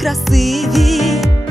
красиві.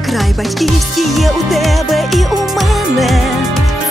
Край батьківський є у тебе і у мене.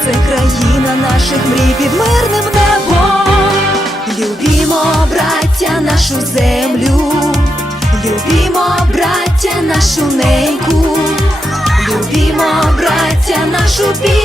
Це країна наших мрій під мирним небом. Любімо, браття, нашу землю, любімо, браття, нашу неньку, любімо, браття, нашу пісню,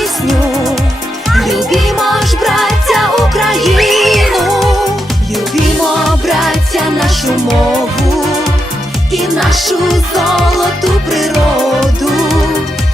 нашу золоту природу,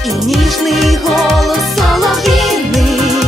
і ніжний голос солов'їний.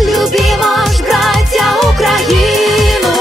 Любімо ж, браття, Україну.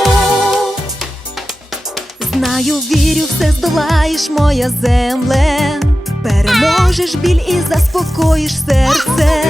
Знаю, вірю, все здолаєш, моя земле. Переможеш біль і заспокоїш серце.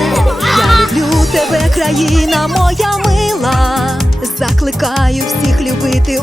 Я люблю тебе, країна моя мила. Закликаю всіх любити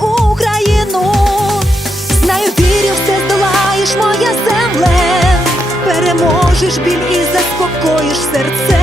Переможеш біль і заспокоїш серце.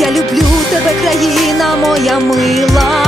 Я люблю тебе, країна моя мила.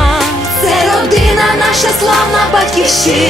Це родина наша славна батьківщина.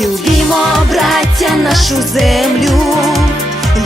Любімо, браття, нашу землю,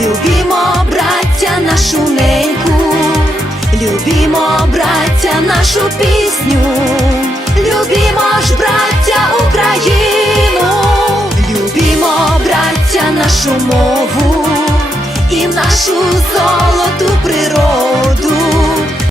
любімо, браття, нашу неньку, любімо, браття, нашу пісню, любімо ж, браття, нашу мову і нашу золоту природу.